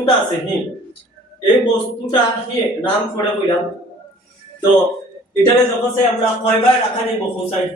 বস্তুটা আছে হি। এই বস্তুটা হি নাম করে কইলাম। তো এটারে যখন সে আমরা কয়বার রাখা নিব Side.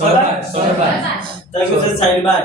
কয়বার ছয়বার? তাই কইছে চারবার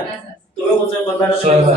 তুমি কইছে কয়বার রাখা ছয়বার।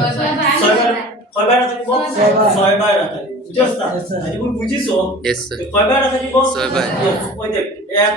ছয়বার কয়বার রাখা নিব? ছয়বার। ছয়বার রাখা নিব। বুঝছস না আজ তুমি বুঝিছো Yes, sir. কয়বার রাখা নিব? ছয়বার। ওই দেখ এক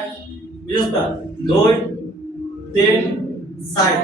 বুঝছস না দুই তিন চার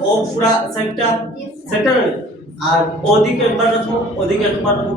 ও পুরা চারটা না? আর ওদিকে একবার রাখো ওদিকে একবার রাখো।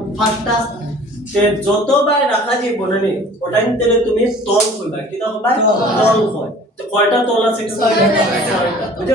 সে যতবার রাখা যে বনানি ওটাই তেলে তুমি তল কইবা কি দাও কইবা তল। হয়। তো কয়টা তল আছে।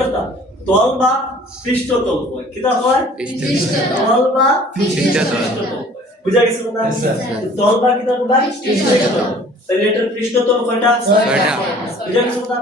না তল। বা পৃষ্ঠ তল হয়। কি হয়? তল। বা পৃষ্ঠ তল। পৃষ্ঠ তল বুঝা গেছে না তল বা কি কইবা পৃষ্ঠ তাহলে এটার পৃষ্ঠ তল কয়টা? ছয়টা। বুঝা গেছে না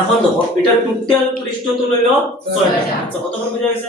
এখন দেখো এটা টোটাল পৃষ্ঠ তল হইল ছয়টা। আচ্ছা কতক্ষণ বুঝা গেছে?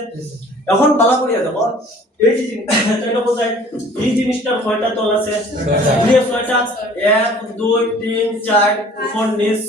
এখন বালা করিয়া দেখো এই যে এটা বোঝায় এই জিনিসটার কয়টা তল আছে? বুঝে ছয়টা এক দুই তিন চার উপর নিচ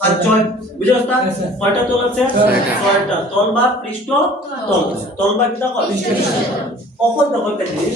পাঁচ ছয় বুঝে আসতা কয়টা তল আছে? ছয়টা। তল বা পৃষ্ঠ তল তল বা কিটা পৃষ্ঠ তল। কখন দেখো একটা জিনিস?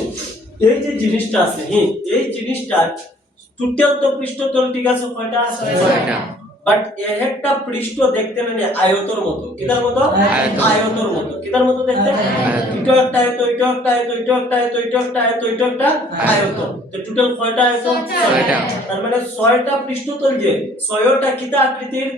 এই যে জিনিসটা আছে হ্যাঁ এই জিনিসটা টোটাল তো পৃষ্ঠ তল ঠিক আছে কয়টা? ছয়টা। বাট এক একটা পৃষ্ঠ দেখতে মানে আয়তর মতো। কিটার মতো। আয়তর মতো। কিটার মতো দেখতে? আয়ত। এটা একটা আয়ত এটা একটা আয়ত এটা একটা আয়ত এটা একটা আয়ত এটা একটা আয়ত। তো টোটাল কয়টা আয়ত? ছয়টা। তার মানে ছয়টা পৃষ্ঠতল যে ছয়টা কিতা আকৃতির?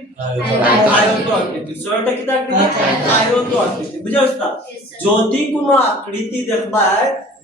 আয়ত। আকৃতি। ছয়টা কিতা আকৃতি আয়ত আকৃতি। যদি কোনো আকৃতি দেখবা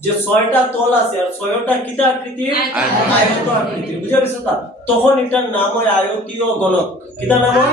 যে ছয়টা তল আছে আর ছয়টা কিতা আকৃতির আয়ত। আকৃতির বুঝা গেছ না তখন এটার নাম হয় আয়তীয় গণক। কিতা নাম হয়?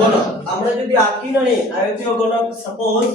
গণক। আমরা যদি আঁকি না রে আয়তীয় গণক সাপোজ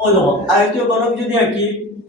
ওই দেখো আয়তীয় গণক যদি আঁকি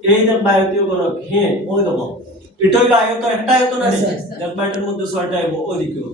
এই দেখ আয়তীয় গণক হ্যাঁ ওই দেখো এটা হইল আয়ত? একটা আয়ত না. দেখবা এটার মধ্যে ছয়টা আইব ওইদিকেও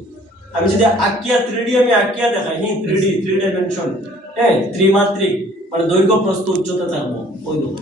আমি যদি আঁকিয়া থ্রি আমি আঁকিয়া দেখাই হ্যাঁ থ্রি ডি থ্রি ডাইমেনশন হ্যাঁ ত্রিমাত্রিক মানে দৈর্ঘ্য প্রস্থ উচ্চতা থাকব ওই দেখো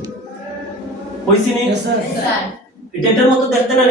হইছি নি এটার মতো দেখতে না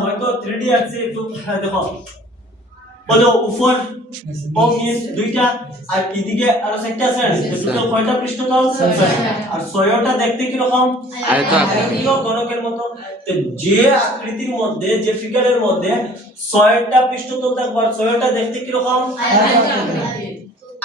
হয়তো থ্রি ডি আছে একটু হ্যাঁ, দেখো। বলো উপর নিচ দুইটা আর এদিকে আরও চারটা আছে. টোটাল কয়টা পৃষ্ঠতল? ছয়টা। আর ছয়টা দেখতে কি রকম গণকের মতো। যে আকৃতির মধ্যে যে ফিগারের মধ্যে ছয়টা পৃষ্ঠতল থাকবে আর ছয়টা দেখতে কি রকম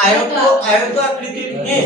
আয়ত আয়ত আকৃতির এ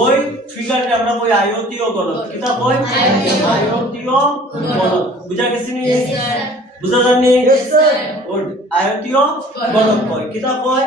ওই ফিগারটা আমরা কই আয়তীয় গণক কিতা কই আয়তীয়। আয়তীয় বুঝা গেছে নি? বুঝা যাননি? গুড আয়তীয় গণক কয় কিতা কয়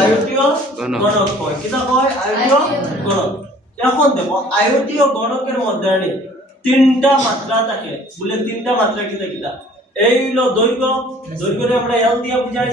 আয়তীয় গণক। গণক কয় কিতা কয় আয়তীয় গণক এখন দেখো আয়তীয় গণকের মধ্যে আনি তিনটা মাত্রা থাকে। বলে তিনটা মাত্রা কিতা কিতা এই হলো দৈর্ঘ্য। দৈর্ঘ্যরে আমরা এল দিয়া বুঝাই।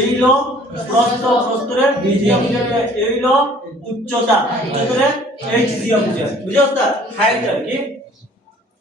এই হলো প্রস্থ প্রস্থরে এই হলো উচ্চতা উচ্চতারে বুঝাস হাইট আর কি?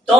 তো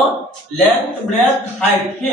লেন্থ ব্রেথ হাইট কি?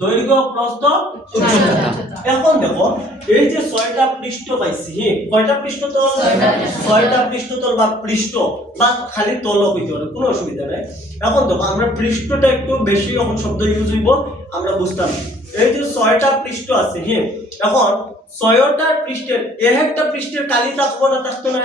দৈর্ঘ্য প্রস্থ উচ্চতা। এখন দেখো এই যে ছয়টা পৃষ্ঠ পাইছি হি কয়টা পৃষ্ঠ তল? ছয়টা পৃষ্ঠ। বা পৃষ্ঠ বা খালি তল হইতে পারে কোনো অসুবিধা নাই। এখন দেখো আমরা পৃষ্ঠটা একটু বেশি এখন শব্দ ইউজ হইব আমরা বুঝতাম এই যে ছয়টা পৃষ্ঠ আছে, হি, এখন ছয়টা পৃষ্ঠের এক একটা পৃষ্ঠের কালি থাকব না, থাকতো না?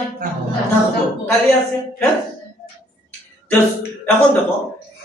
কালি আছে হ্যাঁ এখন দেখো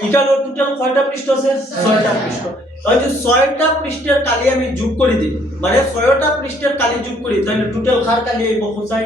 এটা টোটাল কয়টা পৃষ্ঠ আছে? ছয়টা পৃষ্ঠ। ওই যে ছয়টা পৃষ্ঠের কালি আমি যোগ করে দিই মানে ছয়টা পৃষ্ঠের কালি যোগ করি, তাহলে টোটাল কার কালি আইব কোথায়?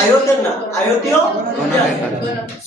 আয়তের না আয়তীয়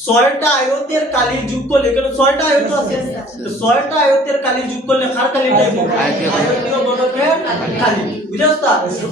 ছয়টা আয়তের কালি যোগ করলে কেন ছয়টা আয়ত আছে। তো ছয়টা আয়তের কালি যোগ করলে কার কালি আইব আয়তীয়। আয়তীয় গণকের কালি। বুঝাস তা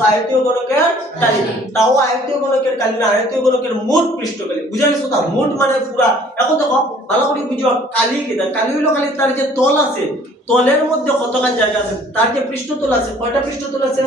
আয়তীয় গণকের কালি। তাও আয়তীয় গণকের কালি না আয়তীয় গণকের মোট পৃষ্ঠ কালি। বুঝা গেছো তা? মোট মানে পুরা। এখন দেখো ভালো করে বুঝো কালি কিনা কালি হইল খালি তার যে তল আছে তলের মধ্যে কতখান জায়গা আছে? তার যে পৃষ্ঠতল আছে কয়টা পৃষ্ঠতল আছে?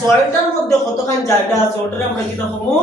ছয়টার মধ্যে কতখান জায়গা আছে? ওটারে আমরা কি দেখো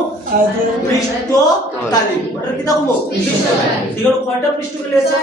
পৃষ্ঠ কালি ওটার কি দেখো কালি কয়টা পৃষ্ঠ কালি আছে?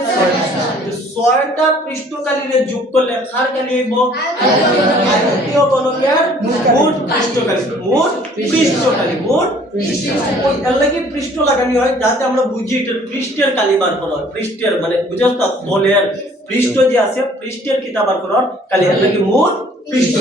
ছয়টা। পৃষ্ঠ কালিরে যোগ করলে কার কালি হইব? আয়তীয় গণকের মোট পৃষ্ঠ কালি মোট পৃষ্ঠ কালি মোট লাগি পৃষ্ঠ লাগানি হয় যাতে আমরা বুঝি এটা পৃষ্ঠের কালি বার করা হয়। পৃষ্ঠের মানে বুঝাস তো তলের পৃষ্ঠ যে আছে পৃষ্ঠের কিতাব বার করার কালি এর লাগি মোট পৃষ্ঠ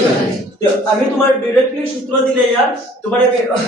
আমি তোমার ডিরেক্টলি সূত্র দিলে ইয়ার তোমার আমি আহ,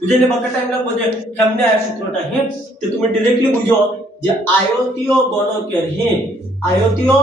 বুঝে নেবা টাইম লাগবে যে কেমনে আয় সূত্রটা হ্যাঁ? তো তুমি ডিরেক্টলি বুঝো যে আয়তীয় গণকের হ্যাঁ? আয়তীয়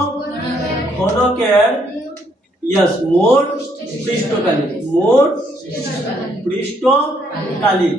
ঘনকের ইয়াস মোট পৃষ্ঠকালী মোট পৃষ্ঠকালী।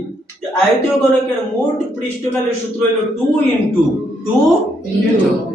আয়তীয় গণকের মোট পৃষ্ঠকালীর সূত্র হলো টু ইন্টু টু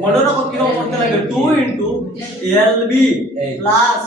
মনে রাখো কীরকম করতে লাগে two into L B plus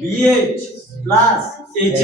BH plus H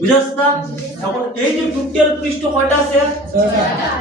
বুঝাস না এখন এই যে টোটাল পৃষ্ঠ কয়টা আছে?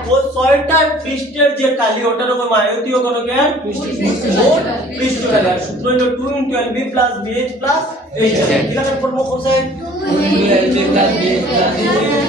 ও ছয়টা পৃষ্ঠের যে কালি ওটার উপর আয়তীয় গণকের মোট পৃষ্ঠকালী আর সূত্র হলো two into L B plus BH plus H কীভাবে করব কোথায় প্লাস বিএইচ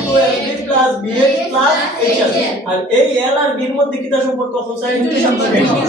প্লাস এইচ আর এই এল আর বির মধ্যে কিটা সম্পর্ক কোথায় ইনটু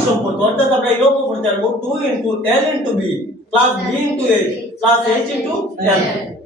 সম্পর্ক। অর্থাৎ আমরা এরকম করতে পারব two into L into B plus B into H plus H into L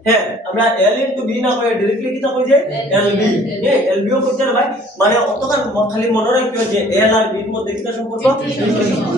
হ্যাঁ আমরা এল ইন্টু বি না করে ডাইরেক্টলি কিটা কই যে এল বি হ্যাঁ এল বিও করতে ভাই। মানে অতখান খালি মনে রাখিও যে এল আর বির মধ্যে কিটা সম্পর্ক?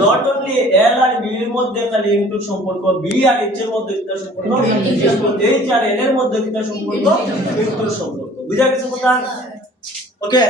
নট অনলি এল আর বি এর মধ্যে খালি ইনটু সম্পর্ক বি আর এইচ এর মধ্যে কিটা সম্পর্ক? এইচ আর এল এর মধ্যে কিটা সম্পর্ক? ইনটু সম্পর্ক। বুঝা গেছে কথা? ওকে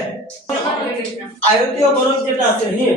আয়তীয় গণক যেটা আছে হ্যাঁ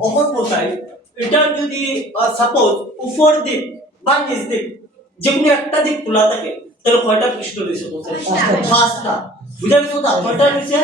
অখন কোথায় এটা যদি সাপোজ উপর দিক বা নিচ দিক যে কোনো একটা দিক খোলা থাকে তাহলে কয়টা পৃষ্ঠ রয়েছে কোথায় পাঁচটা। বুঝা গেছে কথা কয়টা রয়েছে?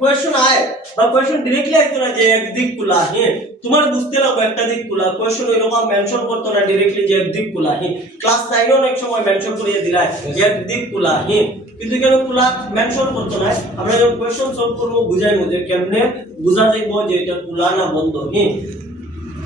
কোয়েশ্চন আয়। বা কোয়েশ্চন ডিরেক্টলি আইতো না যে এক দিক খোলা হ্যাঁ তোমার বুঝতে লাগবে একটা দিক খোলা। কোয়েশ্চন এরকম মেনশন করতো না ডিরেক্টলি যে এক দিক খোলা হ্যাঁ ক্লাস নাইনে অনেক সময় মেনশন করিয়ে দিলাই যে এক দিক খোলা হ্যাঁ কিন্তু কেন খোলা? মেনশন করতো না। আমরা যখন কোয়েশ্চন সলভ করব বুঝাইবো যে কেমনে? বুঝা যাইব যে এটা খোলা না বন্ধ হ্যাঁ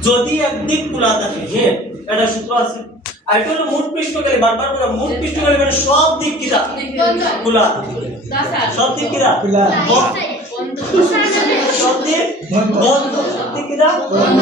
যদি একদিক খোলা থাকে হ্যাঁ এটা সূত্র আছে আর এটা হলো মোট পৃষ্ঠকালী বারবার করে মোট পৃষ্ঠকালী মানে সব দিক কিরা খোলা সব দিক কিরা সব দিক? বন্ধ। সব দিক কিরা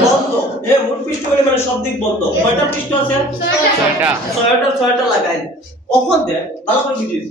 বন্ধ। এ মোট পৃষ্ঠকালী মানে সব দিক বন্ধ। কয়টা পৃষ্ঠ আছে? ছয়টা। ছয়টা। ছয়টা লাগাই। ওখান দেখ ভালো করে বুঝিস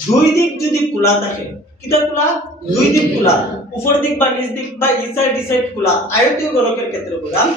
দুই দিক যদি খোলা থাকে কিটা খোলা? দুই দিক খোলা। উপর দিক বা নিচ দিক বা এই সাইড এই সাইড খোলা। আয়তীয় গোলকের ক্ষেত্রে বললাম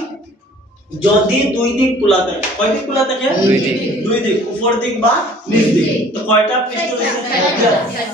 যদি দুই দিক খোলা থাকে কয় দিক খোলা থাকে? দুই দিক। দুই দিক উপর দিক বা নিচ দিক। তো কয়টা পৃষ্ঠ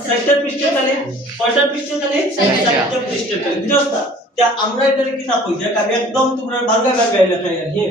চারটা। পৃষ্ঠ তাহলে কয়টা পৃষ্ঠ তাহলে চারটা। পৃষ্ঠ তাহলে বুঝছ? না তা আমরা এটার কি না কই দেখ আমি একদম তোমরা বাংলা বাংলা লেখা আছে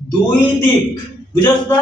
দুই দিক বুঝছ? না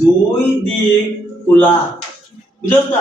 দুই দিক খোলা। বুঝছ? না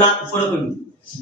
না পরে করি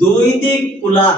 দুই দিক খোলা।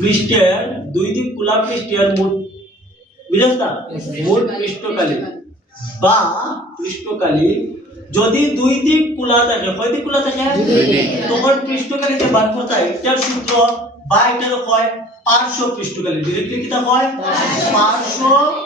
পৃষ্ঠের দুই দিক খোলা পৃষ্ঠের মোট বুঝছ না? মোট পৃষ্ঠকালী বা পৃষ্ঠকালী যদি দুই দিক খোলা থাকে কয় দিক খোলা থাকে? দুই দিক। তখন পৃষ্ঠকালীতে বার কথা এটার সূত্র বা এটার কয়? পার্শ্ব পৃষ্ঠকালী ডিরেক্টলি কিটা কয়? পার্শ্ব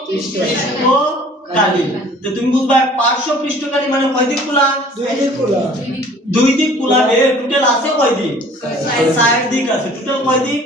পৃষ্ঠকালী তো তুমি বুঝবা পার্শ্ব পৃষ্ঠকালী মানে কয় দিক খোলা? দুই দিক খোলা। বে টোটাল আছে কয় দিক? চার দিক। আছে। টোটাল কয় দিক?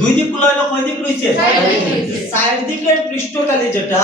দুই দিক খোলা হলো কয় দিক রয়েছে চার দিক রয়েছে। চার দিকের পৃষ্ঠকালী যেটা,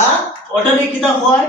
ওটা নিয়ে কিটা হয়?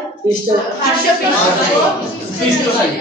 পৃষ্ঠকালী।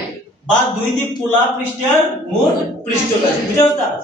বা দুই দিক খোলা পৃষ্ঠের মোট পৃষ্ঠকালী, বুঝা তা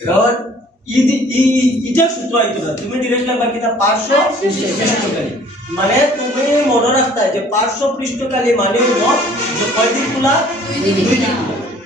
এবার ইদি ই- ইটা সূত্র আইতো না, তুমি ডিরেক্ট লাগবা কিনা পার্শ্ব পৃষ্ঠকালী। মানে তুমি মনে রাখতা যে পার্শ্ব পৃষ্ঠকালী মানে হলো যে কয় দিক খোলা দুই দিক।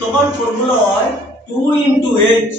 তখন ফর্মুলা হয় two into H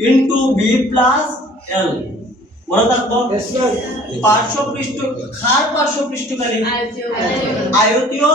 into B plus L মনে থাকব? পার্শ্ব পৃষ্ঠ খার পার্শ্ব পৃষ্ঠকালী আয়তীয়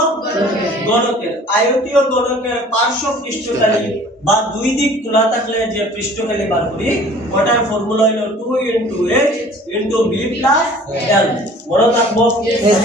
গণকের। আয়তীয় গণকের পার্শ্ব পৃষ্ঠকালী বা দুই দিক খোলা থাকলে যে পৃষ্ঠকালী বার করি ওটার ফর্মুলা হলো two into H into B plus L মনে থাকব?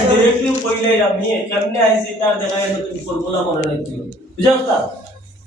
ডিরেক্টলি কইলে আমি কেমনে আইছি তার দেখা গেল তুমি ফর্মুলা মনে রাখিও বুঝছ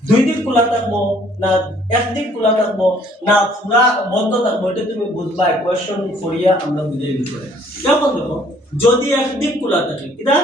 দুই দিক খোলা থাকব না একদিক খোলা থাকব না পুরা বন্ধ থাকব এটা তুমি বুঝবা কোয়েশ্চন করিয়া আমরা বুঝাই দিতে এখন দেখো? যদি একদিক খোলা থাকে কিনা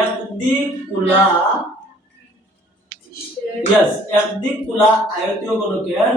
একদিক খোলা ইয়েস একদিক খোলা আয়তীয় গোলকের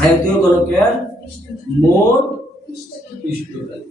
আয়তীয় গোলকের মোট পৃষ্ঠকালী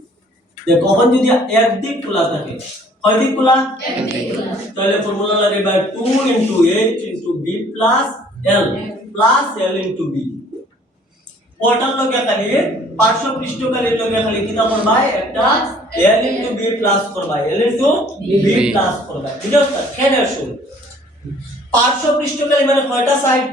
দেখো কখন যদি একদিক খোলা থাকে কয় দিক খোলা তাহলে ফর্মুলা লাগে by two into H into B plus L plus L into B ওটার লগে খালি পার্শ্ব পৃষ্ঠকালীর লগে খালি কিনা করবা একটা এল ইন্টু বি প্লাস করবা এল ইন্টু বি। প্লাস করবা ঠিক আছে কেন শুন পার্শ্ব পৃষ্ঠকালী মানে কয়টা সাইড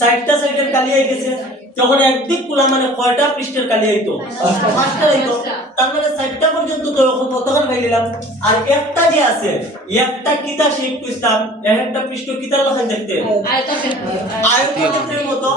ষাটটা সাইডের কালি হয়ে গেছে। যখন একদিক কুলা মানে কয়টা পৃষ্ঠের কালি হইতো? পাঁচটা। হইতো। তার মানে ষাটটা পর্যন্ত তো হয়ে গেলাম আর একটা যে আছে, একটা কিতা একটা পৃষ্ঠ কিতা লখান দেখতে। আয়তক্ষেত্রের মতো।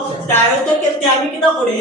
আয়তক্ষেত্রে আমি কিনা করি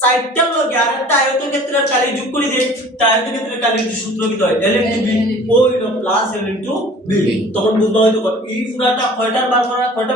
সাইডটার লগে আর একটা আয়তক্ষেত্রের কালি যোগ করে দিই। তা আয়তক্ষেত্রের কালির যে সূত্র কি হয়? ইনটু b ও প্লাস ইনটু b তখন বুঝবা হয়তো এই পুরাটা কয়টার বার করা? কয়টা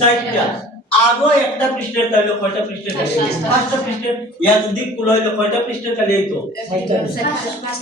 সাইডটা আরও একটা পৃষ্ঠের কালি কয়টা পৃষ্ঠের পাঁচটা পৃষ্ঠের। এক দিক কুল হইল কয়টা পৃষ্ঠের কালি হইতো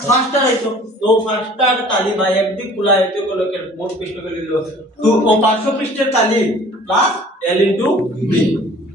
পাঁচটা হইতো তো পাঁচটার কালি বা একদিক কুলা হইতো কোলকে মোট পৃষ্ঠ কালি হইল তো ও পাঁচশো পৃষ্ঠের কালি plus L into B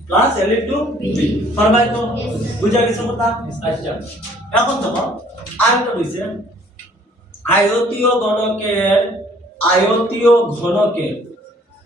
plus L into B পারবাই তো? বুঝা গেছে কথা? আচ্ছা। এখন দেখো আরেকটা হইছে। আয়তীয় গণকের আয়তীয় ঘনকের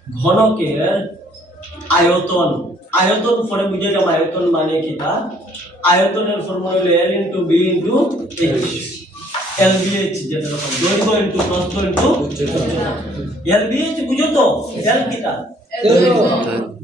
ঘনকের আয়তন আয়তন পরে বুঝে গেলাম আয়তন মানে কিটা আয়তনের ফর্মুলা হলো L into B into H L B H যেটা রকম দৈর্ঘ্য ইন্টু প্রস্থ ইন্টু এল বি এইচ বুঝো তো? এল কিটা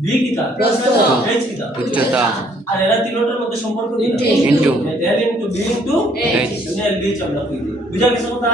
বি কিটা প্রস্থ। এইচ কিটা উচ্চতা। আর এরা তিনটার মধ্যে সম্পর্ক কি into L into B into H L B H আমরা কই দিই বুঝা গেছে কথা?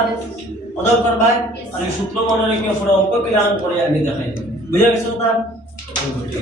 অদর কর ভাই আর সূত্র মনে রেখে পরে অঙ্ক ক্লিয়ার করে আমি দেখাই। বুঝা গেছে কথা? over there.